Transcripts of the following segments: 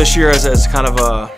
this year, as, as kind of a,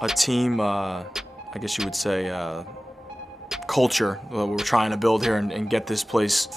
a team, uh, I guess you would say, uh, culture that we're trying to build here and, and get this place,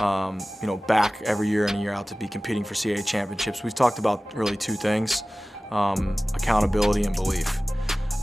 um, you know, back every year and a year out to be competing for CAA championships. We've talked about really two things: um, accountability and belief.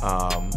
Um,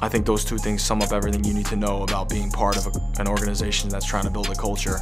I think those two things sum up everything you need to know about being part of a, an organization that's trying to build a culture.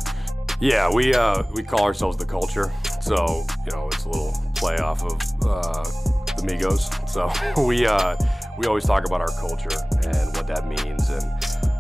Yeah, we uh, we call ourselves the culture, so you know it's a little play off of uh, the Migos. So we uh, we always talk about our culture and what that means, and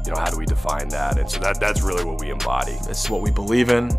you know how do we define that, and so that that's really what we embody. It's what we believe in.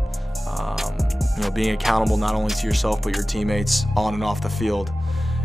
Um, you know, being accountable not only to yourself but your teammates on and off the field,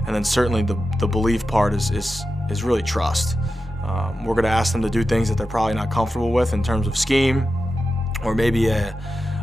and then certainly the the belief part is is is really trust. Um, we're going to ask them to do things that they're probably not comfortable with in terms of scheme, or maybe a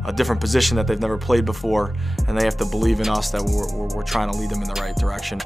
a different position that they've never played before, and they have to believe in us that we're, we're, we're trying to lead them in the right direction.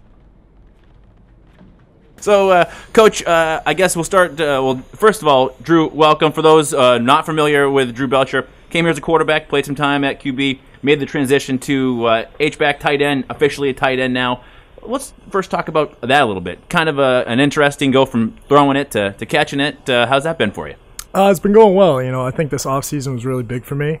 So, uh, Coach, uh, I guess we'll start. Uh, well, first of all, Drew, welcome. For those uh, not familiar with Drew Belcher, came here as a quarterback, played some time at QB, made the transition to uh, H-back tight end, officially a tight end now. Let's first talk about that a little bit. Kind of a, an interesting go from throwing it to, to catching it. Uh, how's that been for you? It's been going well. You know, I think this offseason was really big for me.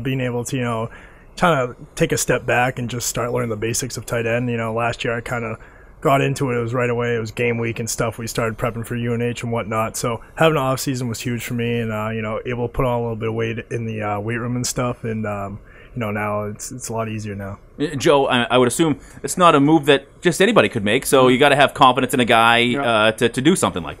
Being able to, you know, kind of take a step back and just start learning the basics of tight end. You know, last year I kind of got into it. It was right away. It was game week and stuff. We started prepping for UNH and whatnot. So having an off season was huge for me, and uh, you know, able to put on a little bit of weight in the uh, weight room and stuff. And um, you know, now it's it's a lot easier now. Joe, I, I would assume it's not a move that just anybody could make. So you got to have confidence in a guy Yeah. uh, to to do something like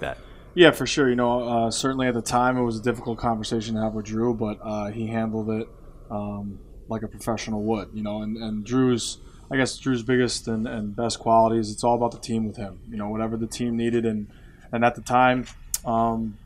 that. Yeah, for sure. You know, uh, certainly at the time it was a difficult conversation to have with Drew, but uh, he handled it um, like a professional would. You know, and, and Drew's, I guess Drew's biggest and, and best qualities. it's all about the team with him. You know, whatever the team needed, and and at the time, um,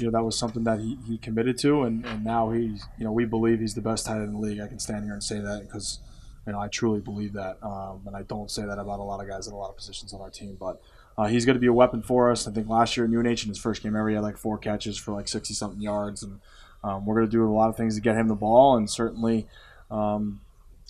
you know, that was something that he, he committed to, and, and now he's, you know, we believe he's the best tight end in the league. I can stand here and say that because. You know, I truly believe that, um, and I don't say that about a lot of guys in a lot of positions on our team. But uh, he's going to be a weapon for us. I think last year at UNH in his first game ever, he had like four catches for like 60 something yards. And um, we're going to do a lot of things to get him the ball. And certainly, um,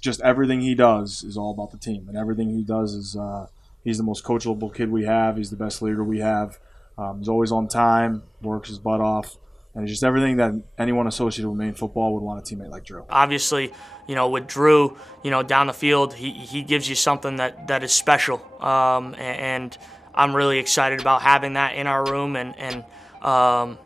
just everything he does is all about the team. And everything he does is uh, he's the most coachable kid we have. He's the best leader we have. Um, he's always on time, works his butt off. And it's just everything that anyone associated with Maine football would want a teammate like Drew. obviously, you know, with Drew, you know, down the field, he, he gives you something that, that is special. Um, a- and, I'm really excited about having that in our room. And, and um,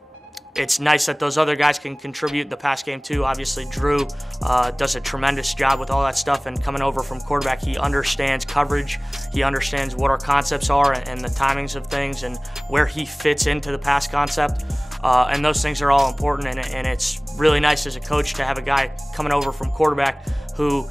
it's nice that those other guys can contribute the pass game too. Obviously, Drew uh, does a tremendous job with all that stuff. And coming over from quarterback, he understands coverage. He understands what our concepts are and, the timings of things and where he fits into the pass concept. Uh, and those things are all important. And, and it's really nice as a coach to have a guy coming over from quarterback who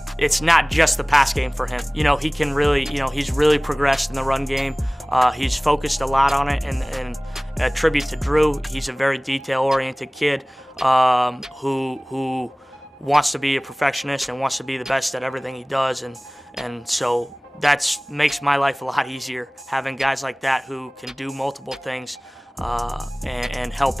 it's not just the pass game for him. You know, he can really, you know, he's really progressed in the run game. Uh, he's focused a lot on it, and, and a tribute to Drew. He's a very detail-oriented kid um, who who wants to be a perfectionist and wants to be the best at everything he does, and and so that's makes my life a lot easier having guys like that who can do multiple things uh, and, and help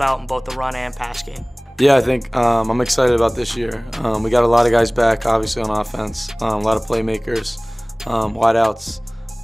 out in both the run and pass game. Yeah, I think um, I'm excited about this year. Um, we got a lot of guys back, obviously on offense. Um, a lot of playmakers, um, wideouts.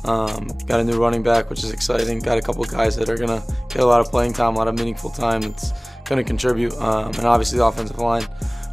Um, got a new running back, which is exciting. Got a couple guys that are gonna get a lot of playing time, a lot of meaningful time. It's gonna contribute, um, and obviously the offensive line.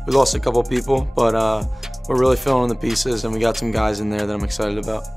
We lost a couple people, but uh, we're really filling in the pieces, and we got some guys in there that I'm excited about.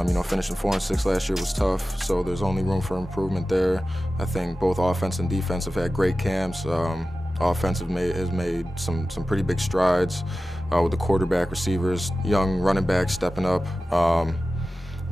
Um, you know, finishing four and six last year was tough, so there's only room for improvement there. I think both offense and defense have had great camps. Um, offensive made, has made some some pretty big strides uh, with the quarterback, receivers, young running backs stepping up. Um,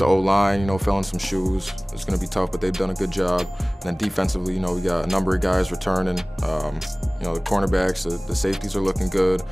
the O line, you know, filling some shoes. It's going to be tough, but they've done a good job. And then defensively, you know, we got a number of guys returning. Um, you know, the cornerbacks, the, the safeties are looking good.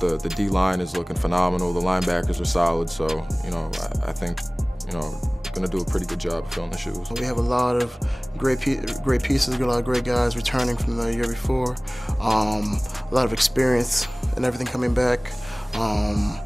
The the D line is looking phenomenal. The linebackers are solid. So, you know, I, I think, you know, going to do a pretty good job filling the shoes. We have a lot of great great pieces, a lot of great guys returning from the year before. Um, a lot of experience and everything coming back. Um,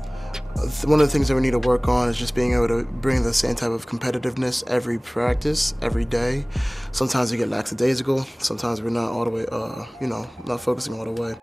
one of the things that we need to work on is just being able to bring the same type of competitiveness every practice, every day. Sometimes we get lackadaisical. Sometimes we're not all the way, uh, you know, not focusing all the way.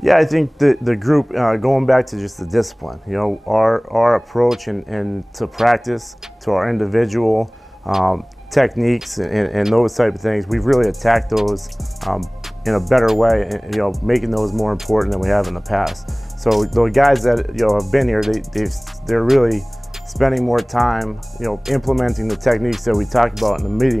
Yeah, I think the, the group, uh, going back to just the discipline, you know, our, our approach and, and to practice, to our individual um, techniques and, and, those type of things, we've really attacked those um, in a better way, and, you know, making those more important than we have in the past. So the guys that, you know, have been here, they, they've, they're really spending more time, you know, implementing the techniques that we talked about in the meeting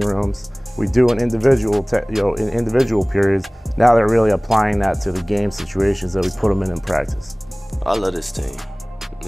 rooms. We do in individual, you know, in individual periods now they're really applying that to the game situations that we put them in in practice. I love this team.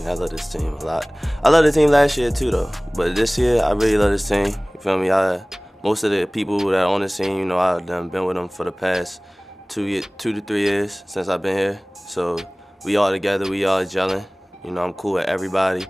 I love this team a lot. I love the team last year too, though. But this year, I really love this team. You feel me? I, most of the people that are on this team, you know, I've been with them for the past two, year, two to three years since I've been here. So we all together, we all gelling. You know, I'm cool with everybody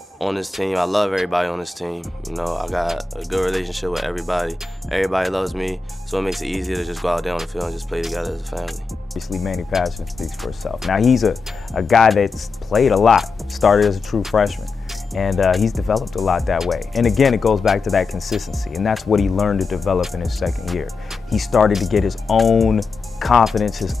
on this team. I love everybody on this team. You know, I got a good relationship with everybody. Everybody loves me, so it makes it easier to just go out there on the field and just play together as a family. Obviously, Manny Patterson speaks for itself. Now, he's a, a guy that's played a lot, started as a true freshman, and uh, he's developed a lot that way. And again, it goes back to that consistency, and that's what he learned to develop in his second year. He started to get his own confidence, his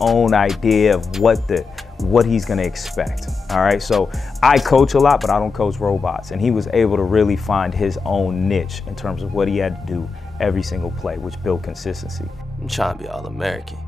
own idea of what the what he's going to expect. All right. So I coach a lot, but I don't coach robots. And he was able to really find his own niche in terms of what he had to do every single play, which built consistency. I'm trying to be All American,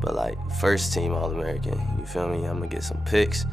but like first team All American. You feel me? I'm going to get some picks.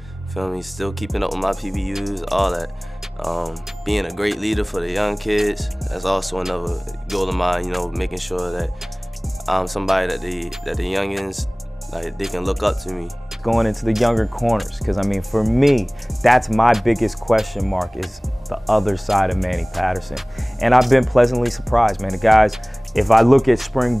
Feel me? Still keeping up with my PBUs, all that. Um, being a great leader for the young kids, that's also another goal of mine, you know, making sure that I'm somebody that the, that the youngins, like, they can look up to me going into the younger corners. Because I mean, for me, that's my biggest question mark is the other side of Manny Patterson. And I've been pleasantly surprised, man. The guys, if I look at spring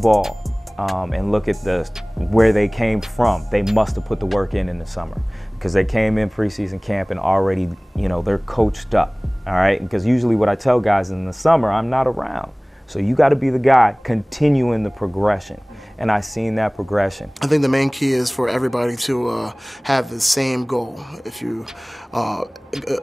ball um, and look at the where they came from, they must have put the work in in the summer because they came in preseason camp and already, you know, they're coached up. All right, because usually what I tell guys in the summer, I'm not around. So you got to be the guy continuing the progression and I seen that progression. I think the main key is for everybody to uh, have the same goal. If you uh,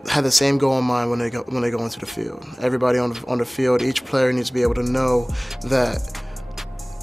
have the same goal in mind when they go when they go into the field, everybody on the, on the field, each player needs to be able to know that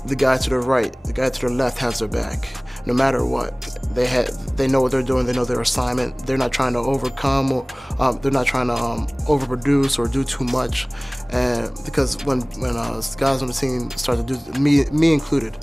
the guy to the right, the guy to the left has their back, no matter what. They had, they know what they're doing. They know their assignment. They're not trying to overcome or um, they're not trying to um, overproduce or do too much. And because when when uh, guys on the team start to do me me included,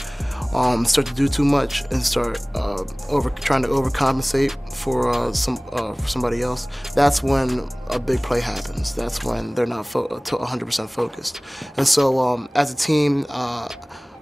um, start to do too much and start uh, over trying to overcompensate for uh, some uh, for somebody else, that's when a big play happens. That's when they're not 100% focused. And so, um, as a team, uh,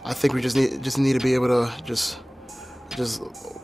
I think we just need just need to be able to just just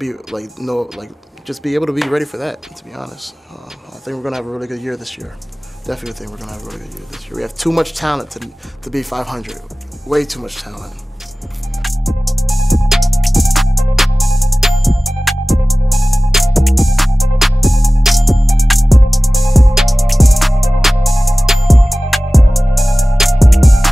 be like no like just be able to be ready for that. To be honest, uh, I think we're gonna have a really good year this year. Definitely think we're gonna have a really good year this year. We have too much talent to to be 500. Way too much talent.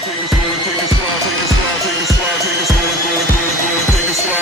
Take a slide,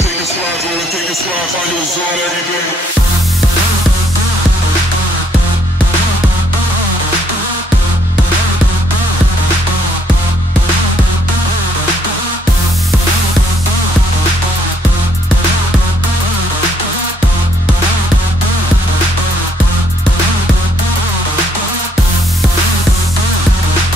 take a slide, roll it, take a slide, find you a zone every day.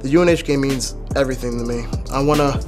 The UNH game means everything to me. I wanna,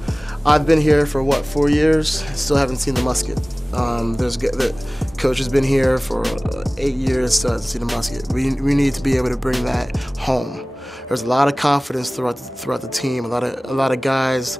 I've been here for what four years, still haven't seen the musket. Um, there's the coach has been here for uh, eight years, still hasn't seen the musket. We, we need to be able to bring that home. There's a lot of confidence throughout the, throughout the team. A lot of a lot of guys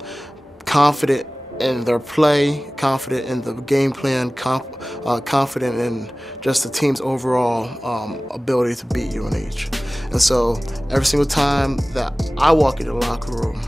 confident in their play, confident in the game plan, comp, uh, confident in just the team's overall um, ability to beat UNH. And so every single time that I walk into the locker room,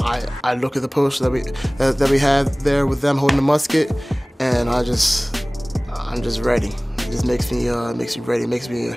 I, I look at the poster that we that, that we had there with them holding the musket, and I just I'm just ready. It just makes me uh, makes me ready. Makes me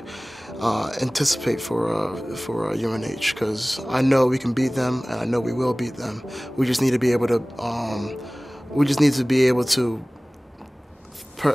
uh, anticipate for uh, for UNH because I know we can beat them and I know we will beat them. We just need to be able to um, we just need to be able to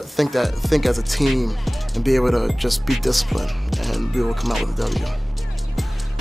think that think as a team and be able to just be disciplined and we will come out with a W.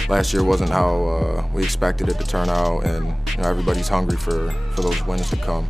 Last year wasn't how uh, we expected it to turn out, and you know, everybody's hungry for, for those wins to come.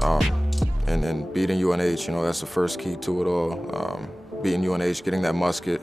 Um, and, beating UNH, you know, that's the first key to it all. Um, beating UNH, getting that musket,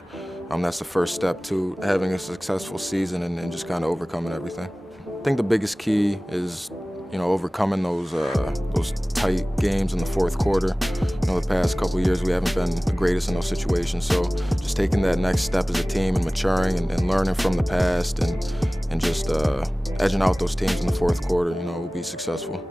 um, that's the first step to having a successful season and, and just kind of overcoming everything. I think the biggest key is, you know, overcoming those uh, those tight games in the fourth quarter. You know, the past couple years we haven't been the greatest in those situations. So just taking that next step as a team and maturing and, and learning from the past and and just uh, edging out those teams in the fourth quarter, you know, will be successful.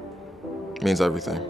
It means everything.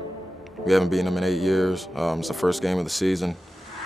We haven't beaten them in eight years. Um, it's the first game of the season.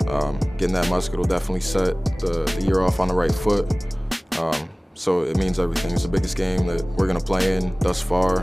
Um, getting that musket will definitely set the, the, year off on the right foot. Um, so it means everything. It's the biggest game that we're gonna play in thus far.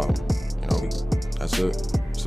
Um, you know, that's it. It's.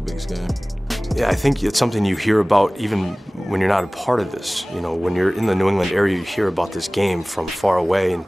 Yeah, I think it's something you hear about even when you're not a part of this. You know, when you're in the New England area, you hear about this game from far away, and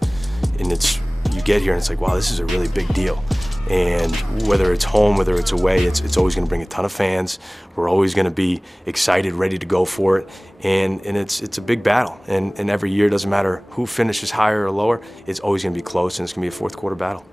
and it's you get here and it's like, wow, this is a really big deal. And whether it's home, whether it's away, it's, it's always going to bring a ton of fans. We're always going to be excited, ready to go for it. And, and it's, it's a big battle. And, and every year, doesn't matter who finishes higher or lower, it's always going to be close and it's going to be a fourth quarter battle.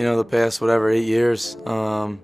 You know, the past, whatever, eight years, um,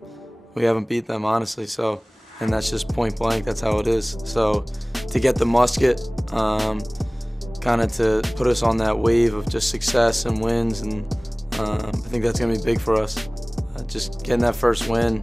we haven't beat them, honestly. So, and that's just point blank, that's how it is. So, to get the musket, um, kind of to put us on that wave of just success and wins and um, I think that's going to be big for us. Uh, just getting that first win,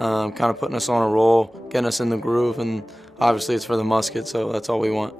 um, kind of putting us on a roll, getting us in the groove, and obviously it's for the musket, so that's all we want.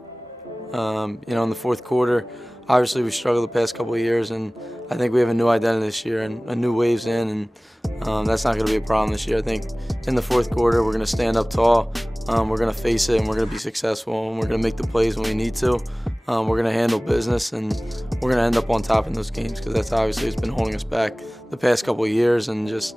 Um, you know, in the fourth quarter, obviously we struggled the past couple of years, and I think we have a new identity this year and a new waves in, and um, that's not going to be a problem this year. I think in the fourth quarter we're going to stand up tall, um, we're going to face it, and we're going to be successful, and we're going to make the plays when we need to. Um, we're going to handle business, and we're going to end up on top in those games because that's obviously what's been holding us back the past couple of years, and just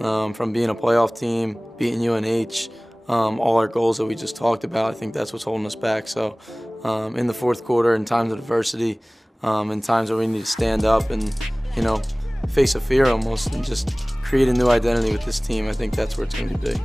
um, from being a playoff team, beating UNH, um, all our goals that we just talked about. I think that's what's holding us back. So, um, in the fourth quarter, in times of adversity, um, in times where we need to stand up and you know face a fear almost, and just create a new identity with this team, I think that's where it's going to be big.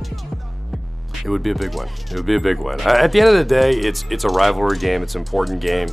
It would be a big win. It would be a big win. At the end of the day, it's it's a rivalry game. It's an important game.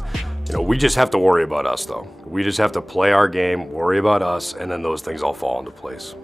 You know, we just have to worry about us, though. We just have to play our game, worry about us, and then those things all fall into place.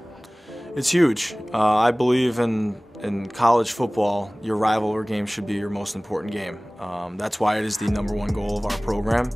It's huge. Uh, I believe in in college football, your rivalry game should be your most important game. Um, that's why it is the number one goal of our program,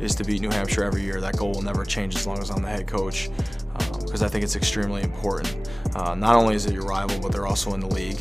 is to beat New Hampshire every year. That goal will never change as long as I'm the head coach, because um, I think it's extremely important. Uh, not only is it your rival, but they're also in the league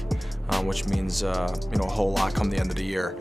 um, which means uh, you know a whole lot come the end of the year.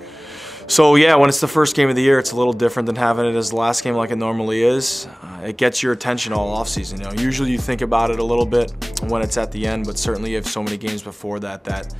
So yeah, when it's the first game of the year, it's a little different than having it as the last game like it normally is. Uh, it gets your attention all off season. You know, usually you think about it a little bit when it's at the end, but certainly you have so many games before that that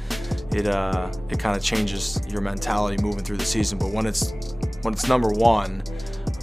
it uh, it kind of changes your mentality moving through the season. But when it's when it's number one,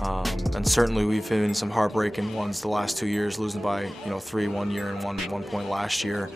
um, and certainly we've been some heartbreaking ones the last two years, losing by you know three one year and one one point last year.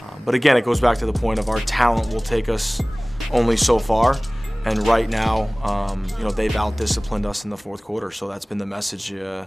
Um, but again, it goes back to the point of our talent will take us only so far. And right now, um, you know, they've out-disciplined us in the fourth quarter. So that's been the message, uh,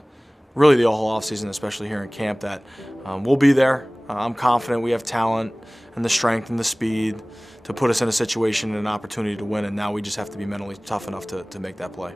really the whole offseason, especially here in camp, that um, we'll be there. Uh, I'm confident we have talent and the strength and the speed to put us in a situation and an opportunity to win. And now we just have to be mentally tough enough to, to make that play.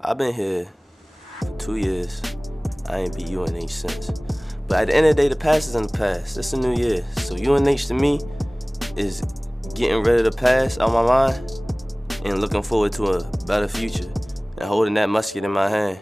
I've been here for two years. I ain't beat UNH since. But at the end of the day, the past is in the past. It's a new year. So UNH to me is getting rid of the past out my mind and looking forward to a better future and holding that musket in my hand.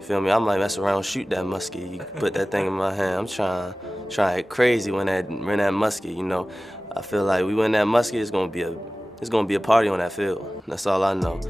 Feel me? I might mess around shoot that musket. You put that thing in my hand. I'm trying try it crazy when that when that musket. You know, I feel like we win that musket, it's gonna be a it's gonna be a party on that field. That's all I know.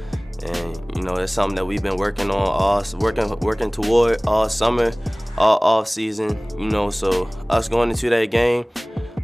And you know, it's something that we've been working on all working working toward all summer, all off season. You know, so us going into that game,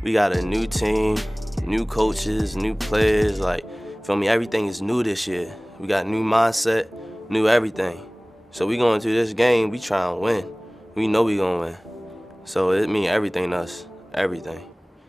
we got a new team, new coaches, new players. Like, feel me? Everything is new this year. We got new mindset, new everything. So we going to this game, we try and win. We know we gonna win. So it mean everything to us, everything.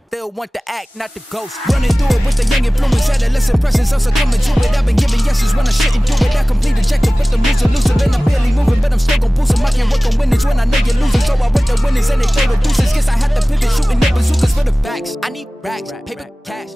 They'll want to act, not the ghost. Running through it with the young influence, adolescent presence, also coming to it. I've been giving yeses when I shouldn't do it. I complete ejected, but the moves elusive, and I'm barely moving, but I'm still gon' boost them. I can't work on winnings when I know you're losing, so I work the winners and they throw the deuces. Guess I had to pivot, shooting the bazookas for the facts. I need racks, paper, cash.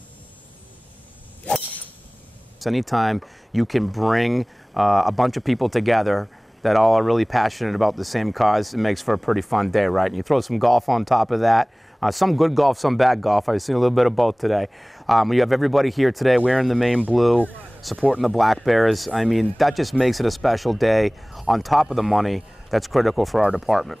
Anytime you can bring uh, a bunch of people together that all are really passionate about the same cause, it makes for a pretty fun day, right? And you throw some golf on top of that, uh, some good golf, some bad golf. I've seen a little bit of both today. Um, you have everybody here today wearing the Maine blue, supporting the Black Bears. I mean, that just makes it a special day on top of the money that's critical for our department.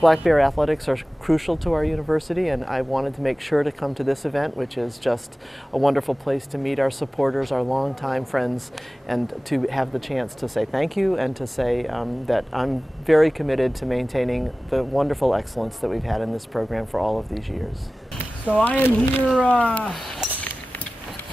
Black Bear athletics are crucial to our university and I wanted to make sure to come to this event which is just a wonderful place to meet our supporters, our longtime friends and to have the chance to say thank you and to say um, that I'm very committed to maintaining the wonderful excellence that we've had in this program for all of these years. So I am here uh,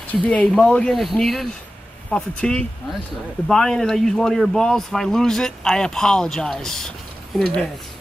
to be a mulligan if needed off the tee. The buy-in is I use one of your balls. If I lose it, I apologize in advance.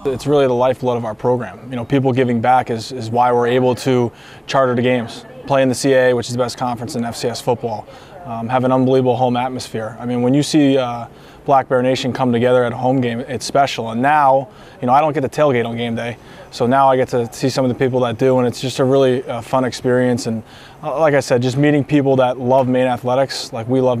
It's really the lifeblood of our program. You know, people giving back is, is why we're able to charter the games, play in the CAA, which is the best conference in FCS football, um, have an unbelievable home atmosphere. I mean, when you see uh, Black Bear Nation come together at a home game, it's special. And now, you know, I don't get to tailgate on game day, so now I get to see some of the people that do, and it's just a really uh, fun experience. And uh, like I said, just meeting people that love Maine athletics, like we love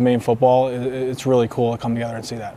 Maine football, it, it's really cool to come together and see that.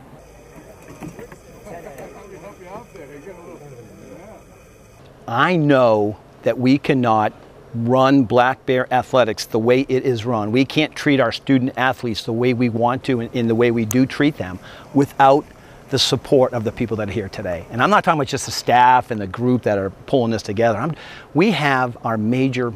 I know that we cannot run Black Bear Athletics the way it is run. We can't treat our student athletes the way we want to and in the way we do treat them without the support of the people that are here today. And I'm not talking about just the staff and the group that are pulling this together. I'm, we have our major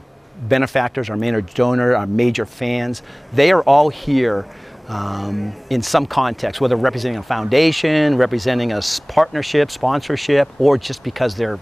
benefactors, our major donor, our major fans. They are all here um, in some context, whether representing a foundation, representing a partnership, sponsorship, or just because they're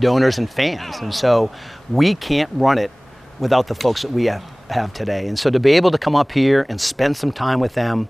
donors and fans. And so we can't run it without the folks that we have, have today. And so to be able to come up here and spend some time with them,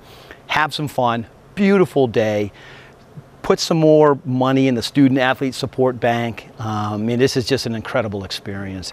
have some fun, beautiful day, put some more money in the Student Athlete Support Bank. Um, I mean, this is just an incredible experience.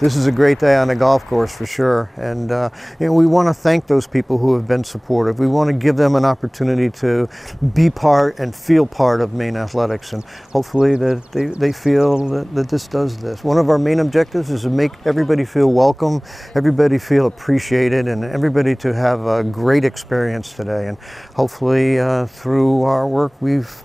This is a great day on the golf course for sure. And uh, you know, we want to thank those people who have been supportive. We want to give them an opportunity to be part and feel part of Maine athletics. And hopefully that they, they feel that, that this does this. One of our main objectives is to make everybody feel welcome, everybody feel appreciated, and everybody to have a great experience today. And hopefully uh, through our work, we've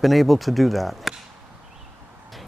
been able to do that.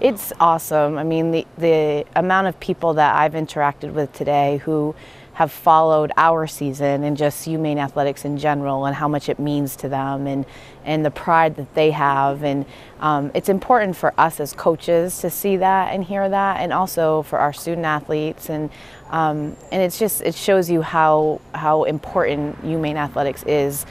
It's awesome. I mean, the, the amount of people that I've interacted with today who have followed our season and just UMaine athletics in general and how much it means to them and, and the pride that they have. And um, it's important for us as coaches to see that and hear that and also for our student athletes. And, um, and it's just, it shows you how, how important UMaine athletics is,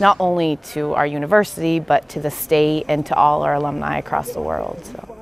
not only to our university, but to the state and to all our alumni across the world. So.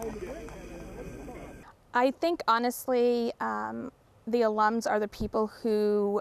I think honestly, um, the alums are the people who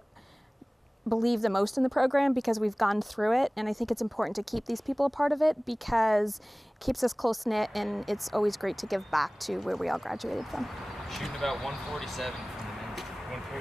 believe the most in the program because we've gone through it and I think it's important to keep these people a part of it because it keeps us close knit and it's always great to give back to where we all graduated from. Shooting about 147 from the men's. 147?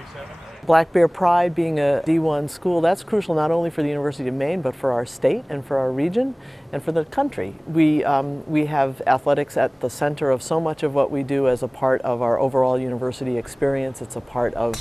Black Bear Pride being a D1 school, that's crucial not only for the University of Maine, but for our state and for our region and for the country. We, um, we have athletics at the center of so much of what we do as a part of our overall university experience. It's a part of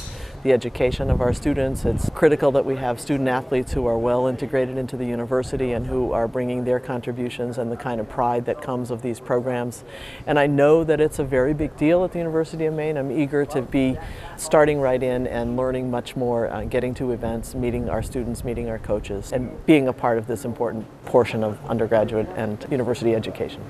the education of our students. It's critical that we have student athletes who are well integrated into the university and who are bringing their contributions and the kind of pride that comes of these programs. And I know that it's a very big deal at the University of Maine. I'm eager to be starting right in and learning much more, uh, getting to events, meeting our students, meeting our coaches, and being a part of this important portion of undergraduate and university education.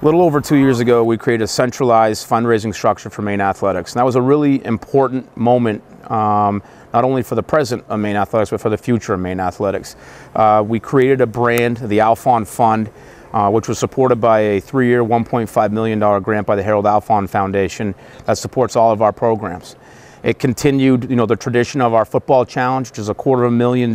A little over two years ago, we created a centralized fundraising structure for Maine Athletics. And that was a really important moment, um, not only for the present of Maine Athletics, but for the future of Maine Athletics. Uh, we created a brand, the Alfond Fund, uh, which was supported by a three-year, $1.5 million grant by the Harold Alfond Foundation that supports all of our programs. It continued, you know, the tradition of our football challenge, which is a quarter of a million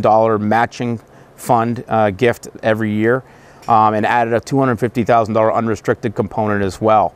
dollar matching fund uh, gift every year um, and added a $250,000 unrestricted component as well.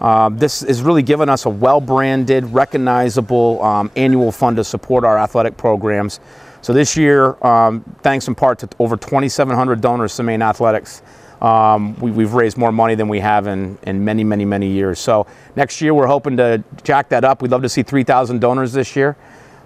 Um, this has really given us a well-branded, recognizable um, annual fund to support our athletic programs. So this year, um, thanks in part to over 2,700 donors to Maine Athletics, um, we, have raised more money than we have in, in many, many, many years. So next year, we're hoping to jack that up. We'd love to see 3,000 donors this year.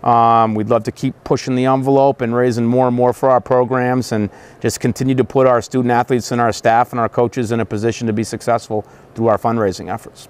Um, we'd love to keep pushing the envelope and raising more and more for our programs and just continue to put our student athletes and our staff and our coaches in a position to be successful through our fundraising efforts.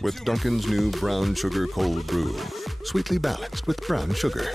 With Dunkin's new brown sugar cold brew, sweetly balanced with brown sugar.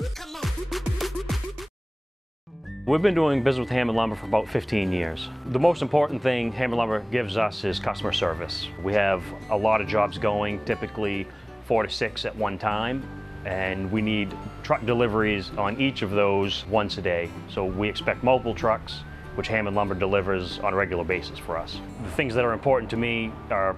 We've been doing business with Hammond Lumber for about 15 years. The most important thing Hammond Lumber gives us is customer service. We have a lot of jobs going, typically four to six at one time, and we need truck deliveries on each of those once a day. So we expect multiple trucks which Hammond Lumber delivers on a regular basis for us. The things that are important to me are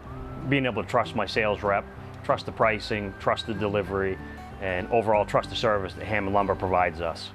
being able to trust my sales rep, trust the pricing, trust the delivery, and overall trust the service that Hammond Lumber provides us.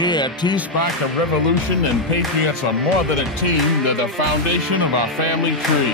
Here at T-Spot, the revolution and Patriots are more than a team, they're the foundation of our family tree.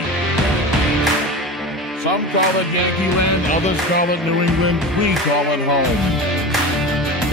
Some call it Yankee Land, others call it New England, we call it home.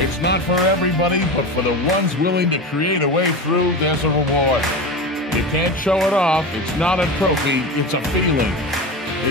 It's not for everybody, but for the ones willing to create a way through, there's a reward. You can't show it off. It's not a trophy, it's a feeling.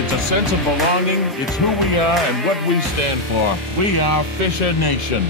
It's a sense of belonging. It's who we are and what we stand for. We are Fisher Nation.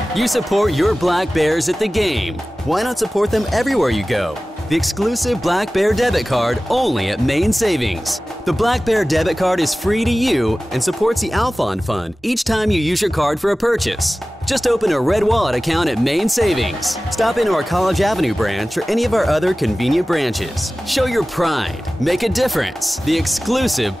You support your Black Bears at the game. Why not support them everywhere you go? The exclusive Black Bear debit card only at Maine Savings. The Black Bear debit card is free to you and supports the Alfond Fund each time you use your card for a purchase. Just open a Red Wallet account at Maine Savings. Stop into our College Avenue branch or any of our other convenient branches. Show your pride. Make a difference. The exclusive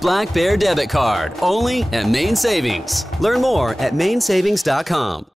Black Bear debit card only at Maine Savings. Learn more at mainesavings.com.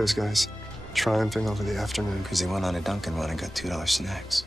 those guys, triumphing over the afternoon. Because they went on a Dunkin' run and got $2 snacks.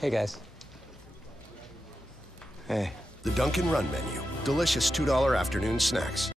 Hey, guys. Hey. The Dunkin' Run menu. Delicious $2 afternoon snacks.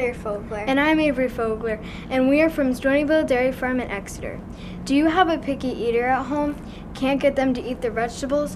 Claire Fogler. And I'm Avery Fogler, and we are from Stonyvale Dairy Farm in Exeter. Do you have a picky eater at home? Can't get them to eat their vegetables?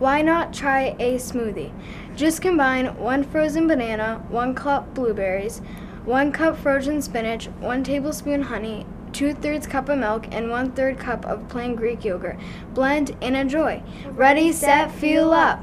Why not try a smoothie? Just combine one frozen banana, one cup blueberries, one cup frozen spinach, one tablespoon honey, two thirds cup of milk, and one third cup of plain Greek yogurt. Blend and enjoy. Ready, set, fuel up.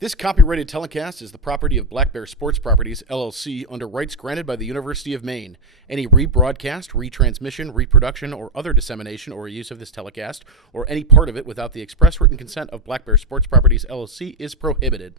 This copyrighted telecast is the property of Black Bear Sports Properties, LLC, under rights granted by the University of Maine. Any rebroadcast, retransmission, reproduction, or other dissemination or use of this telecast, or any part of it without the express written consent of Black Bear Sports Properties, LLC, is prohibited.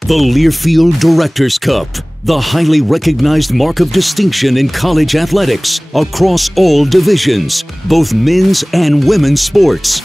The Learfield Directors Cup, the highly recognized mark of distinction in college athletics across all divisions, both men's and women's sports.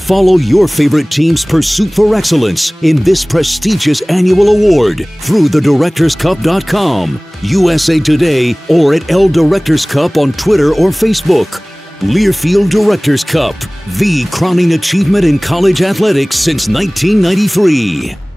Follow your favorite team's pursuit for excellence in this prestigious annual award through the thedirectorscup.com, USA Today, or at L Directors Cup on Twitter or Facebook. Learfield Directors Cup, the crowning achievement in college athletics since 1993.